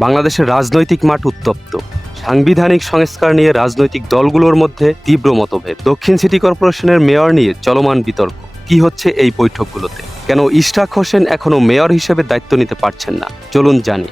বাংলাদেশের রাজনৈতিক মাঠ উত্তপ্ত। সাংবিধানিক সংস্কার নিয়ে রাজনৈতিক দলগুলোর মধ্যে তীব্র মতভেদ। দক্ষিণ সিটি কর্পোরেশনের মেয়র নিয়ে চলমান বিতর্ক। কি হচ্ছে এই বৈঠকগুলোতে? কেন ইশরাক হোসেন এখনও মেয়র হিসেবে দায়িত্ব নিতে পারছেন না? চলুন জানি।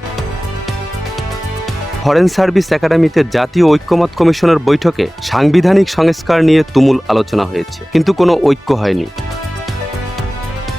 ফরেন সার্ভিস একাডেমিতে জাতীয় ঐক্যমত কমিশনের বৈঠকে সাংবিধানিক সংস্কার নিয়ে তুমুল আলোচনা হয়েছে। কিন্তু কোনো ঐক্য হয়নি।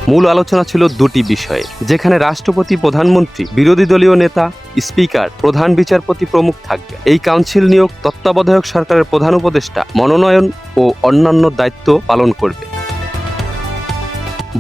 মূল আলোচনা ছিল দুটি বিষয়ে, যেখানে রাষ্ট্রপতি, প্রধানমন্ত্রী, বিরোধী দলীয় নেতা, স্পিকার, প্রধান বিচারপতি প্রমুখ থাকবে এই কাউন্সিল নিয়োগ তত্ত্বাবধায়ক সরকারের প্রধান উপদেষ্টা, মনোনয়ন ও অন্যান্য দায়িত্ব পালন করবে।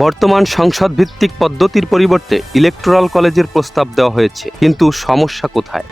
বর্তমান সংসদ ভিত্তিক পদ্ধতির পরিবর্তে ইলেকটোরাল কলেজের প্রস্তাব দেওয়া হয়েছে, কিন্তু সমস্যা কোথায়?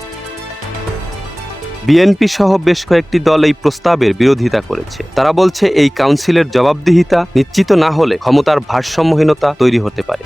বিএনপি সহ বেশ কয়েকটি দল এই প্রস্তাবের বিরোধিতা করেছে। তারা বলছে, এই কাউন্সিলের জবাবদিহিতা নিশ্চিত না হলে ক্ষমতার ভারসাম্যহীনতা তৈরি হতে পারে।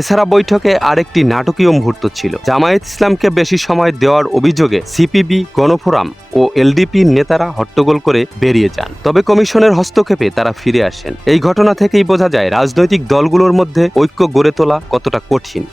এছাড়া বৈঠকে আরেকটি নাটকীয় মুহূর্ত ছিল। জামায়াত ইসলামকে বেশি সময় দেওয়ার অভিযোগে সিপিবি, গণফোরাম ও এলডিপির নেতারা হট্টগোল করে বেরিয়ে যান। তবে কমিশনের হস্তক্ষেপে তারা ফিরে আসেন। এই ঘটনা থেকেই বোঝা যায়, রাজনৈতিক দলগুলোর মধ্যে ঐক্য গড়ে তোলা কতটা কঠিন।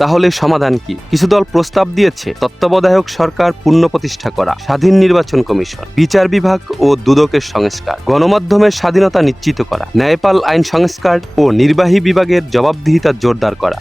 তাহলে সমাধান কি? কিছু দল প্রস্তাব দিয়েছে, তত্ত্বাবধায়ক সরকার পুনঃ প্রতিষ্ঠা করা, স্বাধীন নির্বাচন কমিশন, বিচার বিভাগ ও দুদকের সংস্কার, গণমাধ্যমের স্বাধীনতা নিশ্চিত করা, ন্যায়পাল আইন সংস্কার ও নির্বাহী বিভাগের জবাবদিহিতা জোরদার করা।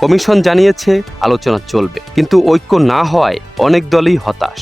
কমিশন জানিয়েছে, আলোচনা চলবে, কিন্তু ঐক্য না হওয়ায় অনেক দলই হতাশ।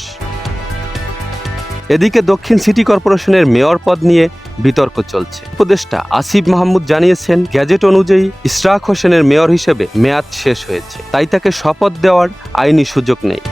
এদিকে দক্ষিণ সিটি কর্পোরেশনের মেয়র পদ নিয়ে বিতর্ক চলছে। উপদেষ্টা আসিফ মাহমুদ জানিয়েছেন, গ্যাজেট অনুযায়ী ইশরাক হোসেনের মেয়র হিসেবে মেয়াদ শেষ হয়েছে। তাই তাকে শপথ দেওয়ার আইনি সুযোগ নেই।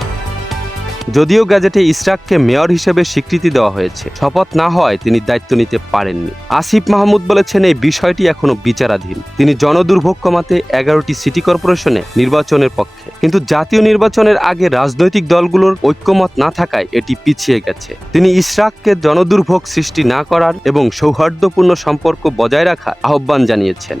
যদিও গ্যাজেটে ইসরাককে মেয়র হিসেবে স্বীকৃতি দেওয়া হয়েছে। শপথ না হওয়ায় তিনি দায়িত্ব নিতে পারেননি। আসিফ মাহমুদ বলেছেন এই বিষয়টি এখনও বিচারাধীন। তিনি জনদুর্ভোগ কমাতে এগারোটি সিটি কর্পোরেশনে নির্বাচনের পক্ষে। কিন্তু জাতীয় নির্বাচনের আগে রাজনৈতিক দলগুলোর ঐক্যমত না থাকায় এটি পিছিয়ে গেছে। তিনি ইশরাককে জনদুর্ভোগ সৃষ্টি না করার এবং সৌহার্দ্যপূর্ণ সম্পর্ক বজায় রাখার আহ্বান জানিয়েছেন।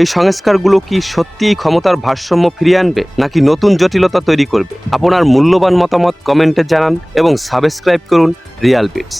এই সংস্কারগুলো কি সত্যিই ক্ষমতার ভারসাম্য ফিরিয়ে আনবে, নাকি নতুন জটিলতা তৈরি করবে? আপনার মূল্যবান মতামত কমেন্টে জানান এবং সাবস্ক্রাইব করুন রিয়াল বিটস